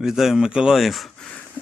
Вітаю Миколаїв.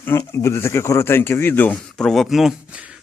Ну, буде таке коротеньке відео про вапно.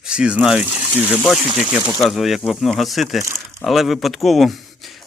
Всі знають, всі вже бачать, як я показував, як вапно гасити. Але випадково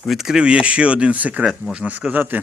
відкрив я ще один секрет, можна сказати.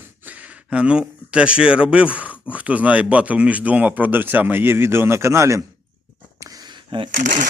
Е, Ну, те, що я робив, хто знає, батл між двома продавцями, є відео на каналі. Е,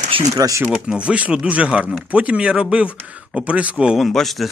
Чим краще вапно. Вийшло дуже гарно. Потім я робив оприскував, вон, бачите,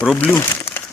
роблю.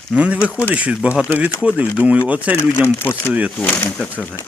Ну не виходить щось, багато відходів. Думаю, оце людям посоветував, так сказати.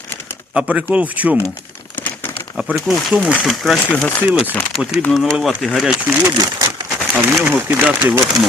А прикол в чому? А прикол в тому, щоб краще гасилося, потрібно наливати гарячу воду, а в нього кидати вапно.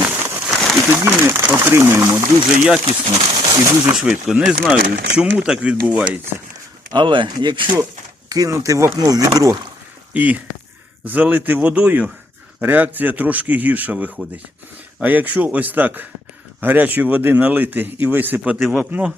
І тоді ми отримуємо дуже якісно і дуже швидко. Не знаю, чому так відбувається. Але якщо кинути вапно в відро і залити водою, реакція трошки гірша виходить. А якщо ось так гарячої води налити і висипати вапно,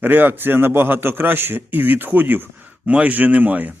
реакція набагато краще і відходів майже немає.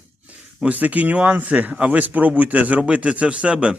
Ось такі нюанси, а ви спробуйте зробити це в себе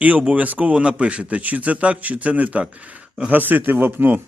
і обов'язково напишете, чи це так, чи це не так. Гасити вапно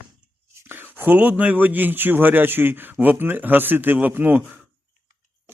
в холодній воді чи в гарячій, вапни, гасити вапно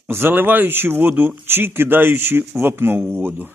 заливаючи воду чи кидаючи вапно в воду.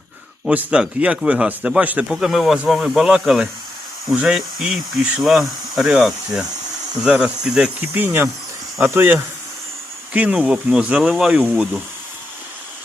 Ось так, як ви гасите. Бачите, поки ми вас з вами балакали, вже і пішла реакція. Зараз піде кипіння, а то я кинув вапно, заливаю воду.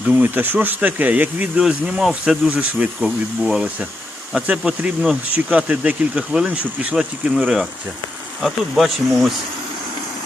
Думаю, та що ж таке? Як відео знімав, все дуже швидко відбувалося. А це потрібно чекати декілька хвилин, щоб пішла тільки на реакція. А тут бачимо, ось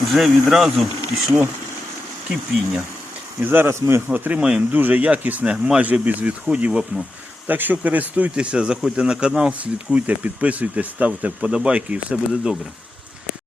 вже відразу пішло кипіння. І зараз ми отримаємо дуже якісне, майже без відходів вапно. Так що користуйтеся, заходьте на канал, слідкуйте, підписуйтесь, ставте вподобайки і все буде добре.